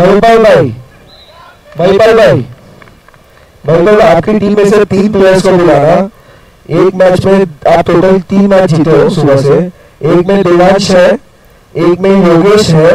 महिपाल भाई महिपाल भाई महिपाल आपकी टीम में से तीन प्लेयर्स को बुलाना। एक मैच में आप टोटल तीन मैच जीते हो सुबह से। एक में देवांश है, एक में योगेश है,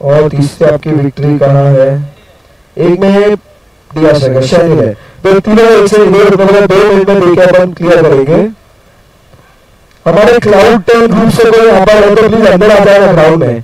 और तीसरी आपकी विक्ट्री कहाँ है? एक में दिया शंकर शैली है। तो तीनों एक से डेढ़ मतलब दो मिनट में देकर अपन क्लियर करेंगे। हमारे क्लाउड टेन ग्रुप से कोई यहाँ पर तो प्लीज़ अंदर आ जाएगा ग्राउंड में।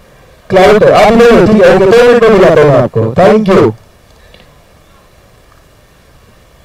क्लाउड आप नहीं ठीक है ओके दो मिनट में बुलाता हूँ आपको थैंक यू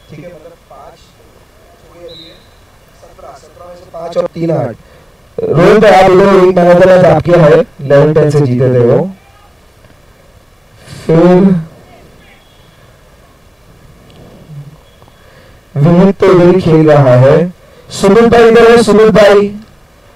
ठीक है मतलब पाँच पाँच और तीन आठ रोहित आप इधर एक मैनेजर मैच आपके है इलेवन टेन से जीते थे वो फिर विनीत तो इधर खेल रहा है सुमित भाई इधर है सुमित भाई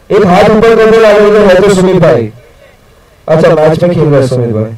एक हाथ ऊपर कर दे इधर है तो सुमित भाई अच्छा मैच में खेल रहे सुमित भाई।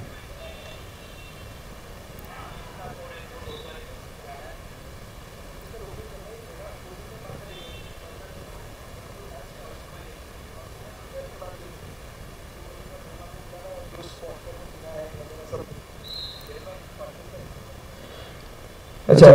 अच्छा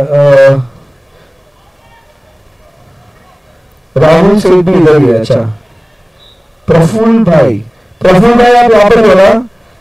राहुल सेठ भी इधर ही अच्छा। प्रफुल्ल भाई। प्रफुल्ल भाई आप यहाँ पर ना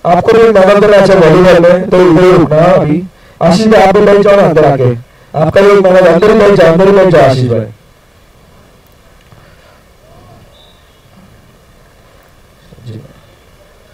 आपको भी मैन ऑफ़ द है वॉलीबॉल में तो इधर रुकना अभी आशीष भाई आप बैठ जाओ अंदर आके आपका भी मैन अंदर बैठ जाओ अंदर बैठ जाओ आशीष भाई।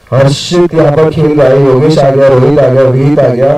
हर्षित यहाँ पर खेल रहा योगेश आ गया, रोहित आ गया, विहित आ गया.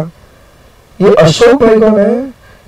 ये अशोक भाई कौन है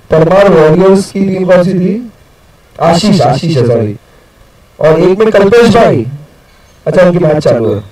परमार वॉरियर्स की टीम कौन सी थी? आशीष आशीष है सॉरी और एक में कल्पेश भाई. अच्छा उनकी मैच चालू है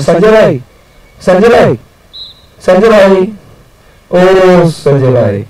संजय भाई संजय भाई संजय भाई ओ संजय भाई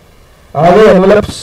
आ गए एनवेलप्स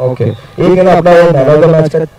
ओके एक है ना अपना वो मैन ऑफ़ द मैच का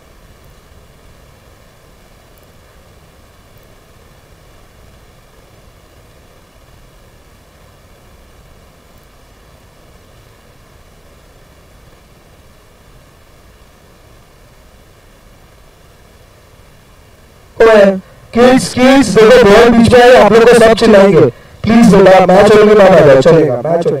किड्स किड्स देखो, बॉल बीच में है आप लोग को सब चिल्लाएँगे। प्लीज़ बोला मैच होने के आ जाओ चलेगा। मैच होने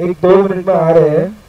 एक दो मिनट में आ रहे हैं।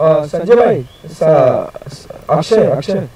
संजय भाई अक्षय अक्षय।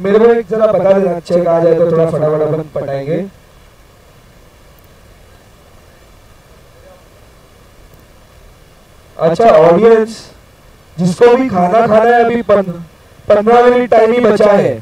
मेरे को एक जरा बता देना चेक आ जाए तो थोड़ा फटाफट अपन पटाएँगे। अच्छा ऑडियंस जिसको भी खाना खाना है अभी पंद्रह मिनट टाइम ही बचा है।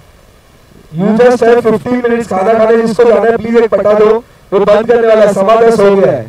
यू जस्ट हैव 15 मिनट्स खाना खाने, जिसको जाना है प्लीज़ एक पटा दो। वो बंद करने वाला सवा दस हो गया है।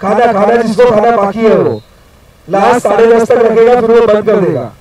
खाना खाना, जिसको खाना बाकी है वो। लास्ट साढ़े दस तक रखेगा, फिर वो बंद कर देगा।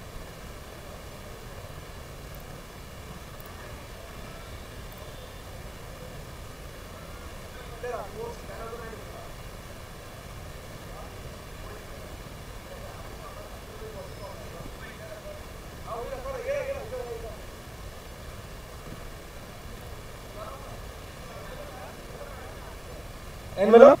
Envelope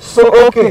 so okay.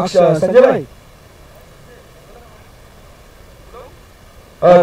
अच्छा संजय भाई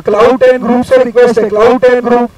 क्लाउड टेन ग्रुप से रिक्वेस्ट है क्लाउड टेन ग्रुप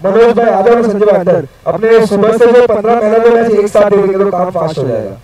मनोज भाई आ जाओ संजय भाई अंदर. अपने सुबह से जो पंद्रह महीना जो मैच एक साथ दे देंगे तो काम फास्ट हो जाएगा।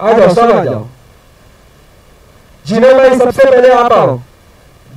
आ जाओ सब आ जाओ। जिन्हें भाई सबसे पहले आप आओ।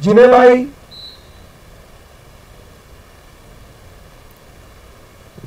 जिन्हें भाई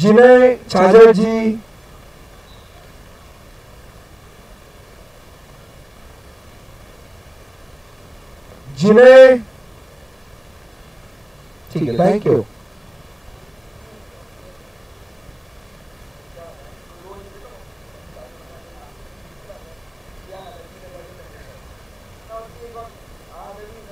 जिन्हें छाजर जी जिन्हें ठीक है थैंक यू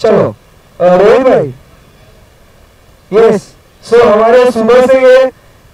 चलो रोहित भाई। सो सुबह से ये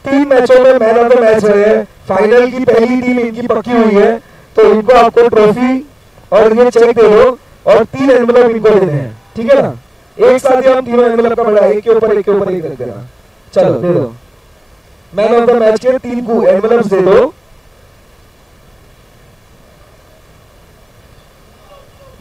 तीन मैचों में मैन ऑफ़ द मैच रहे हैं फाइनल की पहली टीम इनकी पक्की हुई है। तो इनको आपको ट्रॉफी और ये चेक दे दो और तीन एनवलप इनको देने हैं। ठीक है ना? एक साथ ही हम तीनों एनवलप का बड़ा एक के ऊपर, एक के ऊपर एक रख देना। चलो, दे दो। मैन ऑफ़ द मैच के तीन को एनवलप दे दो।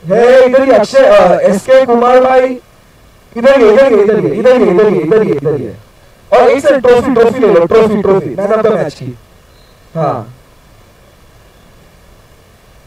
है इधर ही अक्षय एस के कुमार भाई। इधर इधर इधर इधर इधर इधर इधर ये और एक से ट्रॉफी ट्रॉफी ले लो trophy trophy man of the match की। हाँ।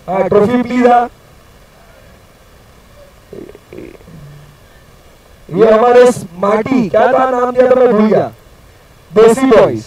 हाँ ट्रॉफी प्लीज़ हाँ। ये हमारे माटी क्या था नाम दिया था मैं भूल गया। Desi boys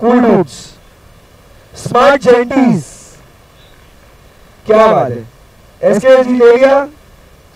cool dudes smart gents क्या बात है। एसके जी ले लिया।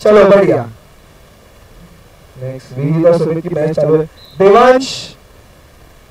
चलो बढ़िया नेक्स्ट वीर सुमित की मैच चालू है देवांश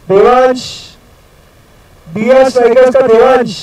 देवांश स्ट्राइकर्स का देवांश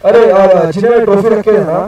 अरे और जिन्हें ट्रॉफी रखे हैं ना?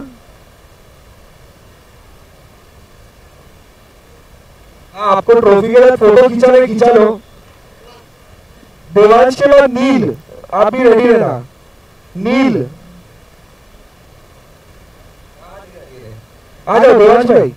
हाँ आपको ट्रॉफी के साथ फ़ोटो खींचा ले खींचा लो। देवांश के बाद नील आप भी रेडी रहना। नील आ जाओ देवांश भाई।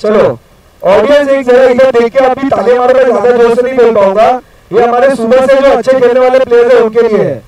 चलो ऑडियंस एक जरा इधर देख के अभी ताले मारो मैं ज़्यादा ज़ोर से नहीं बोल पाऊँगा। ये हमारे सुबह से जो अच्छे खेलने वाले प्लेयर है, उनके लिए है।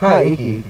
हाँ एक ही।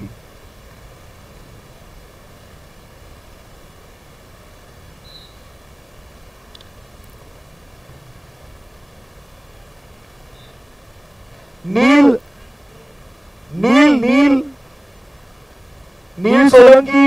नील नील नील नील सोलंकी।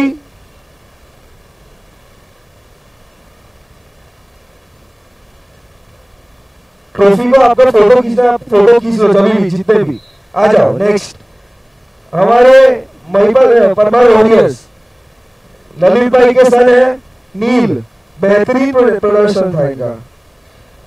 ट्रॉफी को आपको फ़ोटो खींचना फ़ोटो खींच लो जब भी, जितने भी। आ जाओ नेक्स्ट हमारे महिपल परमार वॉरियर्स ललित भाई के सन है, नील। बेहतरीन प्रदर्शन था इनका।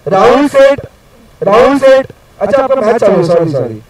राहुल सेठ राहुल सेठ। अच्छा आपका मैच चालू सॉरी सॉरी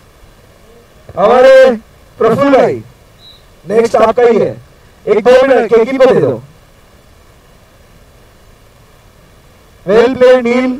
हमारे प्रफुल्ल भाई। नेक्स्ट आपका ही है। एक दो मिनट केकी को दे दो। वेल प्लेड नील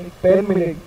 एक पैर मिलेगी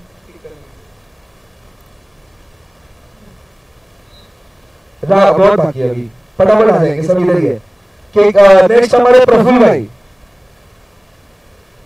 बहुत बाकी अभी। आ जाएँगे, सब इधर ही है। कि नेक्स्ट हमारे प्रफुल भाई।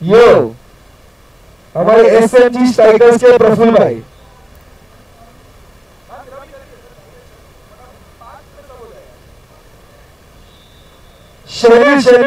यो, हमारे एस एम जी स्ट्राइकर्स के प्रफुल भाई।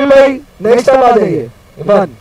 भाई नेक्स्ट टाइम आ जाइए इमान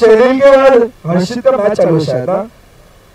बाद हर्षित मैच चालू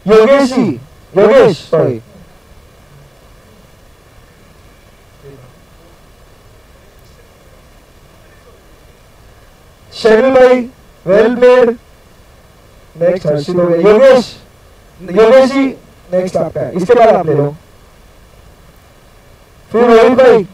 Yogesh sorry well made next Harshit हो योगेश योगेश नेक्स्ट आपका है इसके बाद आप ले लो फिर रोहित भाई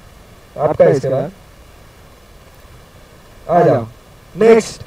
आपका इसके बाद आ जाओ नेक्स्ट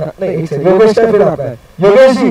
नहीं एक योगेश का फिर आपका योगेश जी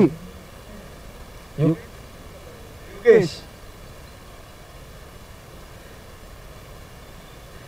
योगेश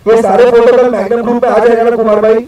ये सारे प्रोटोकॉल मैग्नम ग्रुप में आ जाएगा ना कुमार भाई?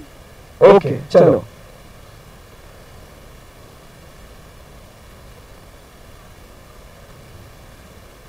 ओके चलो।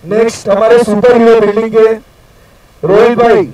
नेक्स्ट हमारे सुपर हीरो बिल्डिंग के रोहित भाई।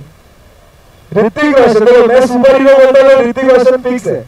ऋतिक रोशन देखो मैं सुपर हीरो बोलता हूँ ऋतिक रोशन फिक्स है।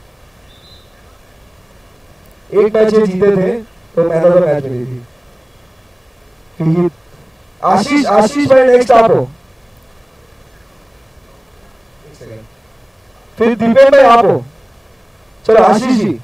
एक मैच ये जीते थे तो मैन ऑफ़ द मैच मिली थी। आशीष आशीष भाई नेक्स्ट आप हो। फिर दीपेन भाई आप हो। चलो आशीष जी।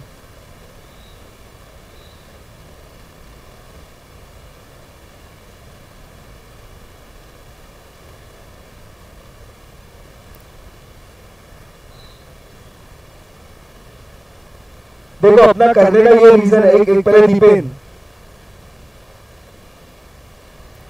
देखो अपना करने का ये रीजन है एक, एक पहले दीपेन।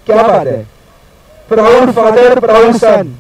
क्या बात है? प्राउड फादर प्राउड सन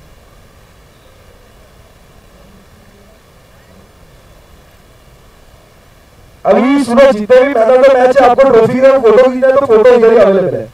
अभी सुनो जितने भी मैन ऑफ़ मैच है आपको ट्रॉफी का फ़ोटो खींचना तो फ़ोटो इधर ही अवेलेबल है।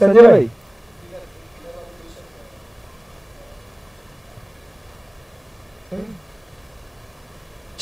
संजय भाई।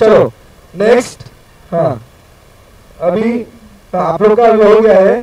चलो नेक्स्ट हाँ। अभी हाँ, आप लोग का अभी हो गया है।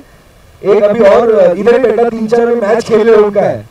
एक अभी और इधर ही बैठा तीन चार मैच खेले उनका है।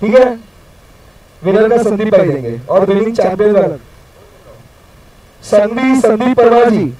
ठीक है? विनर का संदीप भाई देंगे और विनिंग चैंपियन का। संदीप संदीप परमार जी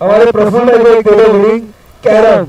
हमारे प्रफुल्ल भाई को एक दे दो विनिंग कैरम।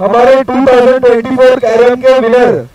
हमारे 2024 कैरम के विनर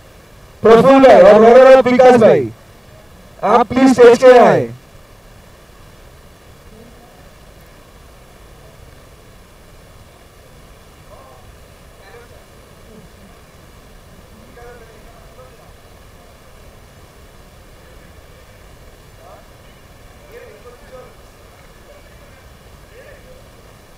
प्रफुल्ल भाई और अप विकास भाई आप प्लीज़ स्टेज के आए।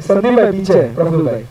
संदीप भाई, पीछे प्रफुल्ल भाई।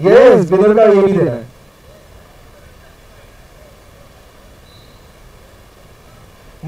यस विनर का ये भी देना है।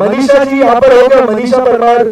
मनीषा जी यहाँ पर हो गया मनीषा परमार।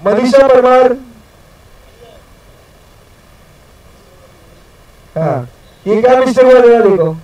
मनीषा परमार। हाँ ये क्या मिस्टेक हुआ जरा देखो।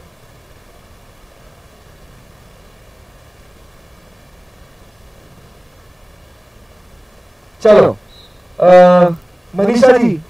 चलो मनीषा जी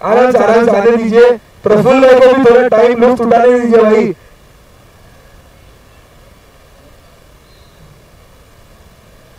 आराम से आराम से आने दीजिए। प्रफुल्ल को भी थोड़ा टाइम लुफ्त उठाने दीजिए भाई।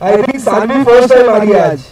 I think Sanvi first time आ रही है आज।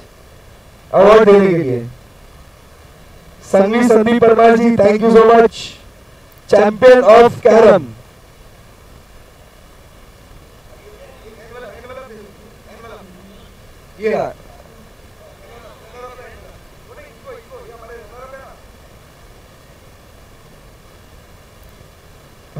अवार्ड देने के लिए। Sanvi Sandeep Parmar ji thank you so much champion of carrom ये रहा।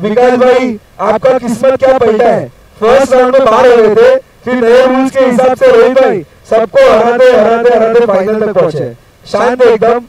विकास भाई, आपका किस्मत क्या पलटा है? फ़र्स्ट राउंड में बाहर हो गए थे, फिर नए रूल्स के हिसाब से रोहित भाई सबको हराते हराते हराते फाइनल तक पहुँचे। शांत एकदम।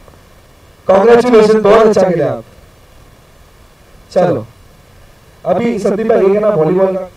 कॉन्ग्रेचुलेशन बहुत अच्छा खेला आप। चलो। अभी संदीप भाई ना वॉलीबॉल का।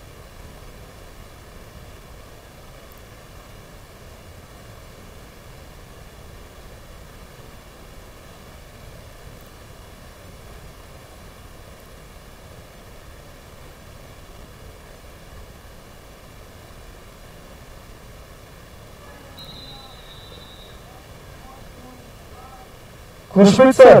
खुशमित सर